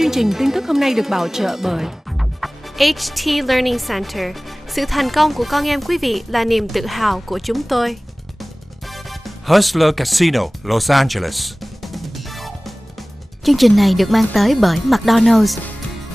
Chương trình tin tức hôm nay được bảo trợ bởi HT Learning Center. Sự thành công của con em quý vị là niềm tự hào của chúng tôi. Hustler Casino, Los Angeles. Chương trình này được mang tới bởi McDonald's.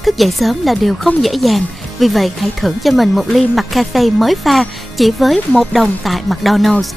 Thức dậy sớm là điều không dễ dàng, vì vậy hãy thưởng cho mình một ly McCafe mới pha chỉ với một đồng tại McDonald's.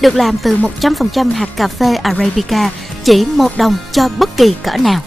Được làm từ 100% hạt cà phê Arabica, chỉ một đồng cho bất kỳ cỡ nào.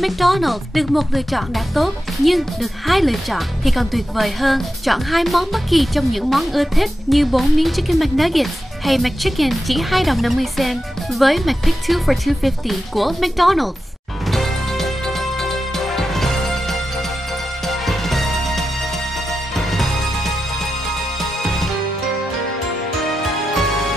McDonald's được một lựa chọn đã tốt, nhưng được hai lựa chọn thì còn tuyệt vời hơn. Chọn hai món bất kỳ trong những món ưa thích như 4 miếng Chicken McNuggets hay McChicken chỉ 2 đồng 50 cent với McPick 2 for 250 của McDonald's.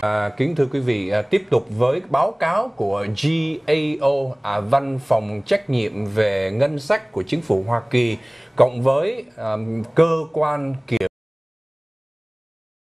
À, kính thưa quý vị, à, tiếp tục với báo cáo của GAO, à, Văn phòng trách nhiệm về ngân sách của chính phủ Hoa Kỳ, cộng với à, cơ quan kiểm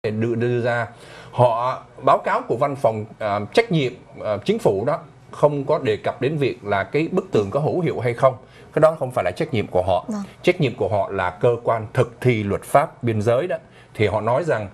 đưa, đưa ra. Họ báo cáo của văn phòng à, trách nhiệm à, chính phủ đó không có đề cập đến việc là cái bức tường có hữu hiệu hay không. Cái đó không phải là trách nhiệm của họ. Vâng. Trách nhiệm của họ là cơ quan thực thi luật pháp biên giới đó. Thì họ nói rằng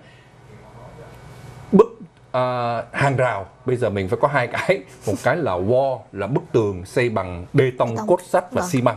à, hàng rào. Bây giờ mình phải có hai cái. Một cái là wall là bức tường xây bằng bê tông, Bê tông. cốt sắt và Vâng. xi măng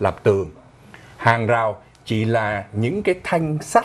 làm tường. Hàng rào chỉ là những cái thanh sắt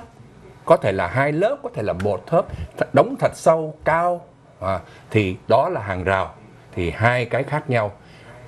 có thể là hai lớp có thể là một lớp th- đóng thật sâu cao. À, thì đó là hàng rào. Thì hai cái khác nhau.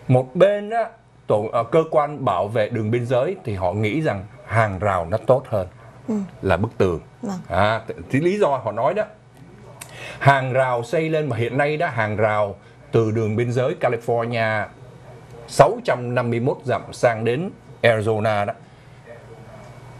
Một bên á, tổ ờ, cơ quan bảo vệ đường biên giới thì họ nghĩ rằng hàng rào nó tốt hơn là bức tường. Vâng. à, thì lý do họ nói đó hàng rào xây lên mà hiện nay đó hàng rào từ đường biên giới California 651 dặm sang đến Arizona đó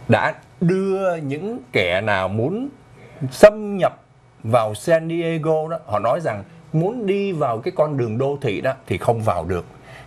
đã đưa những kẻ nào muốn xâm nhập vào San Diego đó họ nói rằng muốn đi vào cái con đường đô thị đó thì không vào được.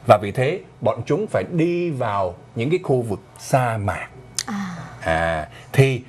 Và vì thế bọn chúng phải đi vào những cái khu vực sa mạc. À thì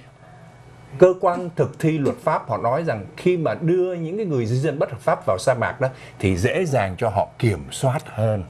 cơ quan thực thi luật pháp họ nói rằng khi mà đưa những cái người di dân bất hợp pháp vào sa mạc đó, thì dễ dàng cho họ kiểm soát hơn.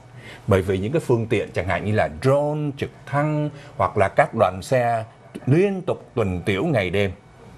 Bởi vì những cái phương tiện, chẳng hạn như là drone trực thăng hoặc là các đoàn xe liên tục tuần tiễu ngày đêm,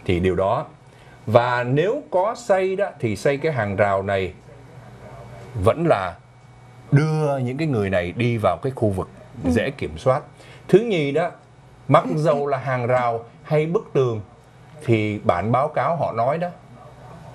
thì điều đó. Và nếu có xây đó, thì xây cái hàng rào này vẫn là đưa những cái người này đi vào cái khu vực dễ kiểm soát. Thứ nhì đó, mặc dầu là hàng rào hay bức tường thì bản báo cáo họ nói đó,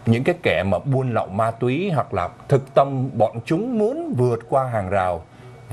những cái kẻ mà buôn lậu ma túy hoặc là thực tâm bọn chúng muốn vượt qua hàng rào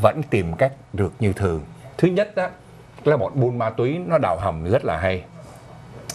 vẫn tìm cách được như thường. Thứ nhất đó, là bọn buôn ma túy nó đào hầm rất là hay.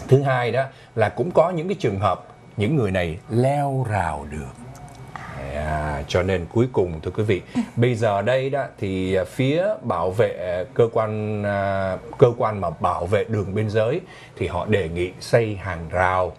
Thứ hai đó là cũng có những cái trường hợp những người này leo rào được. À, cho nên cuối cùng thưa quý vị, bây giờ đây đó thì phía bảo vệ cơ quan à, cơ quan mà bảo vệ đường biên giới thì họ đề nghị xây hàng rào.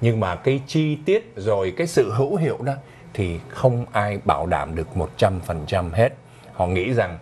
Nhưng mà cái chi tiết rồi cái sự hữu hiệu đó thì không ai bảo đảm được 100% hết. Họ nghĩ rằng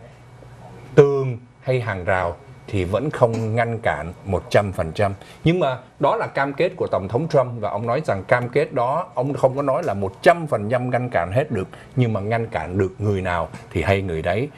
tường hay hàng rào thì vẫn không ngăn cản 100%. Nhưng mà đó là cam kết của Tổng thống Trump và ông nói rằng cam kết đó ông không có nói là 100% ngăn cản hết được nhưng mà ngăn cản được người nào thì hay người đấy.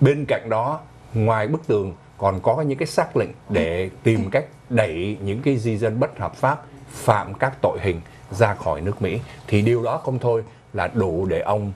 Bên cạnh đó, ngoài bức tường còn có những cái xác lệnh để tìm cách đẩy những cái di dân bất hợp pháp phạm các tội hình ra khỏi nước Mỹ thì điều đó không thôi là đủ để ông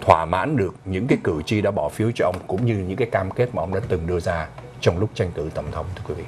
thỏa mãn được những cái cử tri đã bỏ phiếu cho ông cũng như những cái cam kết mà ông đã từng đưa ra trong lúc tranh cử tổng thống thưa quý vị.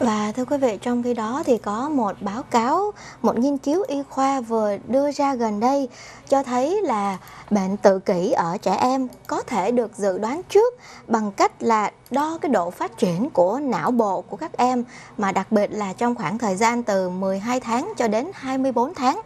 Và thưa quý vị, trong khi đó thì có một báo cáo, một nghiên cứu y khoa vừa đưa ra gần đây cho thấy là bệnh tự kỷ ở trẻ em có thể được dự đoán trước bằng cách là đo cái độ phát triển của não bộ của các em mà đặc biệt là trong khoảng thời gian từ 12 tháng cho đến 24 tháng.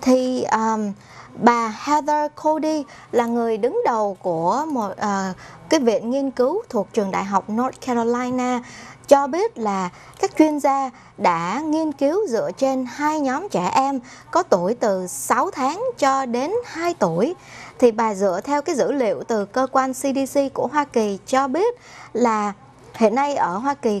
Thì um, bà Heather Cody là người đứng đầu của một uh, cái viện nghiên cứu thuộc trường đại học North Carolina cho biết là các chuyên gia đã nghiên cứu dựa trên hai nhóm trẻ em có tuổi từ 6 tháng cho đến 2 tuổi. Thì bà dựa theo cái dữ liệu từ cơ quan CDC của Hoa Kỳ cho biết là Hiện nay ở Hoa Kỳ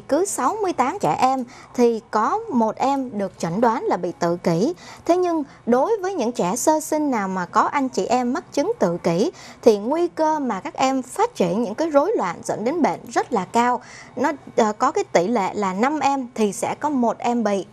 cứ 68 trẻ em thì có một em được chẩn đoán là bị tự kỷ. Thế nhưng đối với những trẻ sơ sinh nào mà có anh chị em mắc chứng tự kỷ thì nguy cơ mà các em phát triển những cái rối loạn dẫn đến bệnh rất là cao. Nó ờ, có cái tỷ lệ là 5 em thì sẽ có một em bị.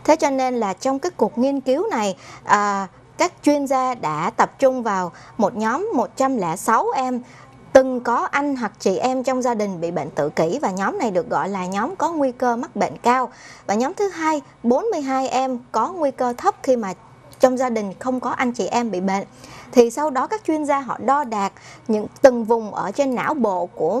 Thế cho nên là trong cái cuộc nghiên cứu này à, các chuyên gia đã tập trung vào một nhóm 106 em từng có anh hoặc chị em trong gia đình bị bệnh tự kỷ và nhóm này được gọi là nhóm có nguy cơ mắc bệnh cao. Và nhóm thứ hai, 42 em có nguy cơ thấp khi mà trong gia đình không có anh chị em bị bệnh. Thì sau đó các chuyên gia họ đo đạc những từng vùng ở trên não bộ của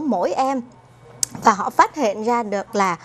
mỗi em và họ phát hiện ra được là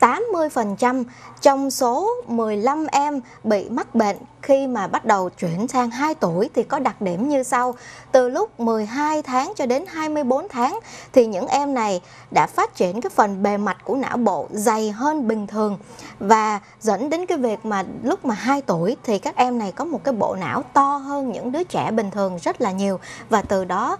80% trong số 15 em bị mắc bệnh khi mà bắt đầu chuyển sang 2 tuổi thì có đặc điểm như sau. Từ lúc 12 tháng cho đến 24 tháng thì những em này đã phát triển cái phần bề mặt của não bộ dày hơn bình thường và dẫn đến cái việc mà lúc mà 2 tuổi thì các em này có một cái bộ não to hơn những đứa trẻ bình thường rất là nhiều và từ đó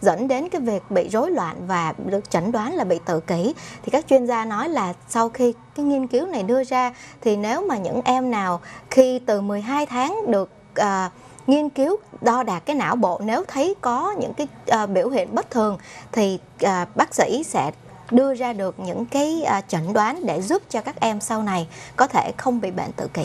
dẫn đến cái việc bị rối loạn và được chẩn đoán là bị tự kỷ. Thì các chuyên gia nói là sau khi cái nghiên cứu này đưa ra thì nếu mà những em nào khi từ 12 tháng được à, nghiên cứu đo đạt cái não bộ nếu thấy có những cái à, biểu hiện bất thường thì à, bác sĩ sẽ đưa ra được những cái à, chẩn đoán để giúp cho các em sau này có thể không bị bệnh tự kỷ.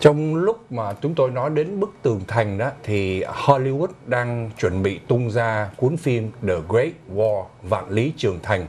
Trong lúc mà chúng tôi nói đến bức tường thành đó thì Hollywood đang chuẩn bị tung ra cuốn phim The Great War Vạn Lý Trường Thành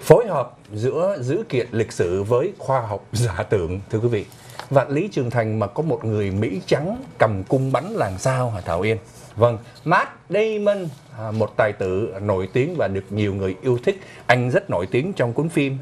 phối hợp giữa dữ kiện lịch sử với khoa học giả tưởng thưa quý vị vạn lý trường thành mà có một người mỹ trắng cầm cung bắn làm sao hả thảo yên vâng matt damon à, một tài tử nổi tiếng và được nhiều người yêu thích anh rất nổi tiếng trong cuốn phim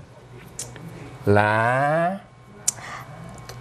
là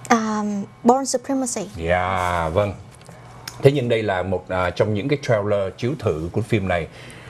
um, Born Supremacy. Yeah, dạ, vâng. Thế nhưng đây là một à, trong những cái trailer chiếu thử của phim này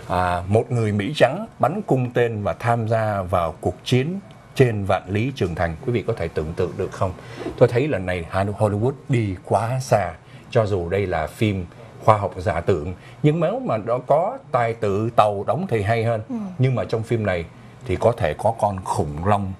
à, một người Mỹ trắng bắn cung tên và tham gia vào cuộc chiến trên vạn lý trường thành quý vị có thể tưởng tượng được không tôi thấy lần này Hollywood đi quá xa cho dù đây là phim khoa học giả tưởng nhưng nếu mà nó có tài tử tàu đóng thì hay hơn ừ. nhưng mà trong phim này thì có thể có con khủng long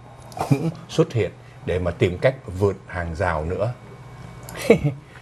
cũng xuất hiện để mà tìm cách vượt hàng rào nữa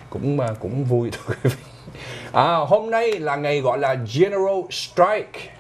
cũng cũng vui thôi quý vị À, hôm nay là ngày gọi là General Strike.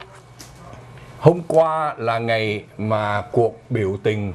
Hôm qua là ngày mà cuộc biểu tình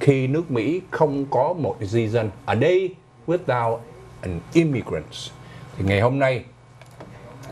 khi nước Mỹ không có một di dân. Ở đây without an immigrants. Thì ngày hôm nay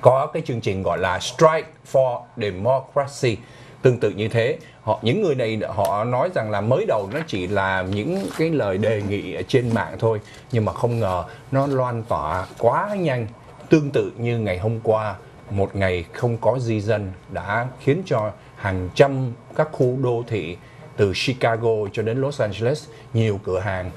có cái chương trình gọi là Strike for Democracy. Tương tự như thế, họ những người này họ nói rằng là mới đầu nó chỉ là những cái lời đề nghị ở trên mạng thôi, nhưng mà không ngờ nó loan tỏa quá nhanh Tương tự như ngày hôm qua, một ngày không có di dân đã khiến cho hàng trăm các khu đô thị từ Chicago cho đến Los Angeles, nhiều cửa hàng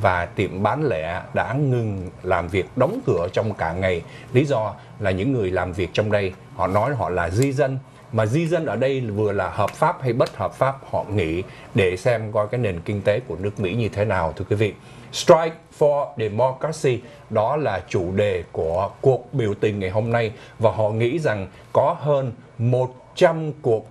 và tiệm bán lẻ đã ngừng làm việc đóng cửa trong cả ngày. Lý do là những người làm việc trong đây, họ nói họ là di dân, mà di dân ở đây vừa là hợp pháp hay bất hợp pháp, họ nghỉ để xem coi cái nền kinh tế của nước Mỹ như thế nào, thưa quý vị. Strike for Democracy, đó là chủ đề của cuộc biểu tình ngày hôm nay và họ nghĩ rằng có hơn 100 cuộc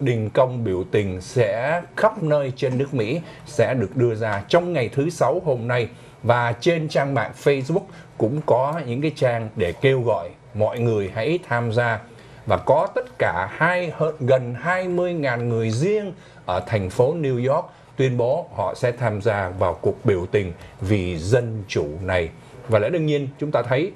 đình công biểu tình sẽ khắp nơi trên nước Mỹ sẽ được đưa ra trong ngày thứ sáu hôm nay và trên trang mạng Facebook cũng có những cái trang để kêu gọi mọi người hãy tham gia và có tất cả hai gần 20.000 người riêng ở thành phố New York tuyên bố họ sẽ tham gia vào cuộc biểu tình vì dân chủ này. Và lẽ đương nhiên chúng ta thấy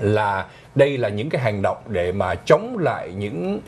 là đây là những cái hành động để mà chống lại những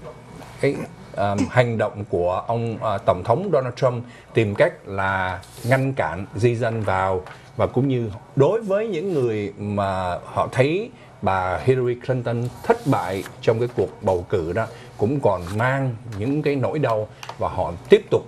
cái um, hành động của ông uh, tổng thống Donald Trump tìm cách là ngăn cản di dân vào và cũng như đối với những người mà họ thấy bà Hillary Clinton thất bại trong cái cuộc bầu cử đó cũng còn mang những cái nỗi đau và họ tiếp tục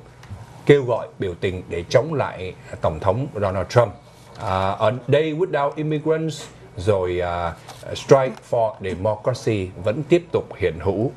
kêu gọi biểu tình để chống lại tổng thống Donald Trump. À, ở đây Without Immigrants rồi uh, Strike for Democracy vẫn tiếp tục hiện hữu uh,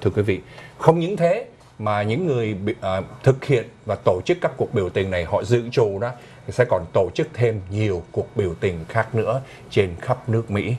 thưa quý vị. Không những thế mà những người uh, thực hiện và tổ chức các cuộc biểu tình này họ dự trù đó sẽ còn tổ chức thêm nhiều cuộc biểu tình khác nữa trên khắp nước Mỹ.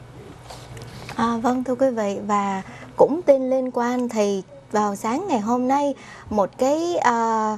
À, vâng thưa quý vị và cũng tin liên quan thì vào sáng ngày hôm nay một cái à,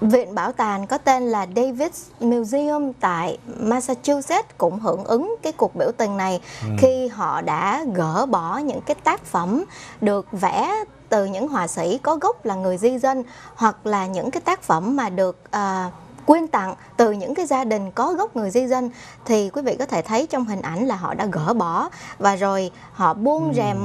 Viện bảo tàng có tên là Davis Museum tại Massachusetts cũng hưởng ứng cái cuộc biểu tình này khi họ đã gỡ bỏ những cái tác phẩm được vẽ từ những họa sĩ có gốc là người di dân hoặc là những cái tác phẩm mà được à, quyên tặng từ những cái gia đình có gốc người di dân thì quý vị có thể thấy trong hình ảnh là họ đã gỡ bỏ. Và rồi họ buông rèm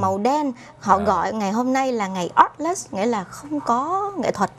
màu đen họ gọi ngày hôm nay là ngày artless nghĩa là không có nghệ thuật.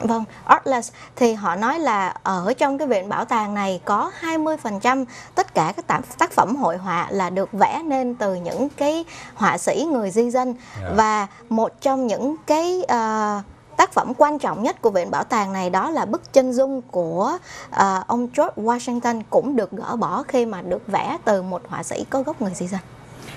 Vâng, artless thì họ nói là ở trong cái viện bảo tàng này có 20% tất cả các tác, phẩm hội họa là được vẽ nên từ những cái họa sĩ người di dân. Yeah. và một trong những cái ờ, tác phẩm quan trọng nhất của viện bảo tàng này đó là bức chân dung của ờ, ông George Washington cũng được gỡ bỏ khi mà được vẽ từ một họa sĩ có gốc người di dân.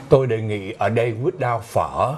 Tôi đề nghị ở đây without phở.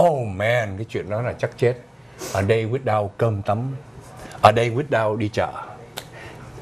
Oh man, cái chuyện đó là chắc chết. Ở đây without cơm tấm. Ở đây without đi chợ.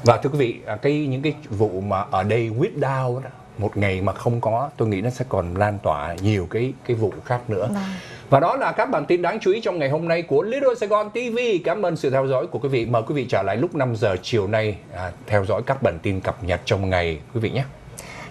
Và thưa quý vị, à, cái những cái vụ mà ở đây without đó, một ngày mà không có, tôi nghĩ nó sẽ còn lan tỏa nhiều cái cái vụ khác nữa. Vâng. Và đó là các bản tin đáng chú ý trong ngày hôm nay của Little Sài Gòn TV. Cảm ơn sự theo dõi của quý vị. Mời quý vị trở lại lúc 5 giờ chiều nay à, theo dõi các bản tin cập nhật trong ngày quý vị nhé.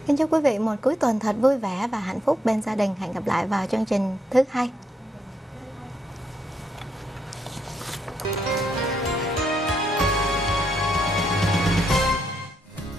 Kính chúc quý vị một cuối tuần thật vui vẻ và hạnh phúc bên gia đình. Hẹn gặp lại vào chương trình thứ hai.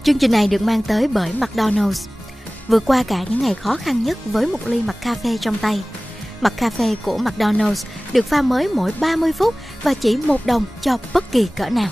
Chương trình này được mang tới bởi McDonald's. Vượt qua cả những ngày khó khăn nhất với một ly mặt cà phê trong tay. Mặt cà phê của McDonald's được pha mới mỗi 30 phút và chỉ một đồng cho bất kỳ cỡ nào.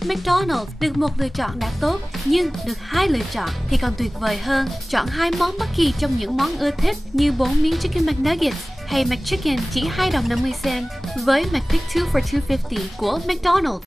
McDonald's được một lựa chọn đã tốt, nhưng được hai lựa chọn thì còn tuyệt vời hơn. Chọn hai món bất kỳ trong những món ưa thích như 4 miếng chicken McNuggets hay McChicken chỉ 2 đồng 50 cent với McPick 2 for 250 của McDonald's.